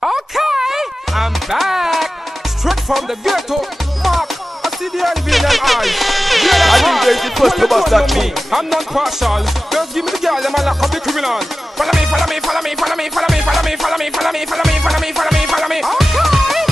Okay, I'm back. Straight from the ghetto. Mark, I see the envy in them eyes. I think right. there's the first Well, about that don't know me. I'm not partial. Just give me the girl, them and lock up the criminal. Follow me, follow me, follow me, follow me, follow me, follow me, follow me, follow me, follow me, follow me, follow me, follow me. Okay.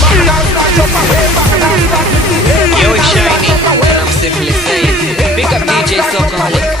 Back and I'll start jump away, back and I'll start with the hey, Yo, it's shiny, jump and I'm simply saying, big up DJ Socaholic,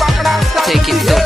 take it, soak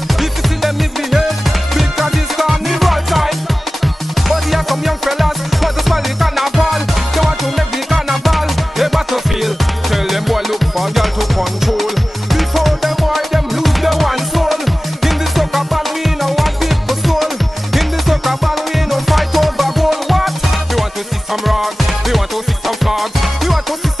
to control. Before them boy them lose their one soul. In the soccer ball we no want people soul. In the soccer ball we no fight over goal. What? We want to see some rocks. We want to see some flags. We want to see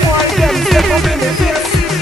boy them step up in me.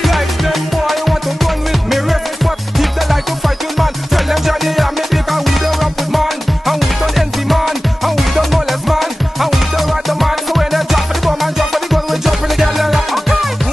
Like them boy want to run with me if they like to fight man, tell them Johnny me because we don't rap with man, and we don't envy man, and we don't molest man, and we don't ride the man. So when they drop for the drop for the gun, we jump for the girl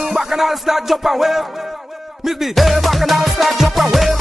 back and jump wave. Miss the hey back and I'll start jump and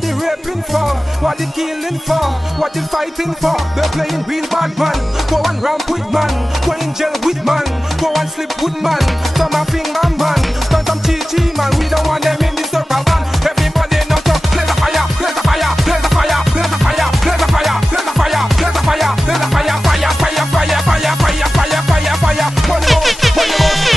What the raping for? What the killing for? What the fighting for? They're playing real bad man. Go and ramp with man. Go in jail with man. Go and sleep with man. Some a finger man. Some some chi chi man. We don't want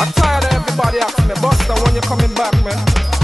I'm tired of everybody asking me, Busta, when you coming back, man?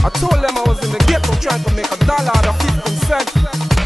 I told them I was in the ghetto trying to make a dollar out of 15 cents.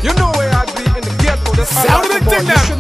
You know where I'd be in the ghetto. That's Sound of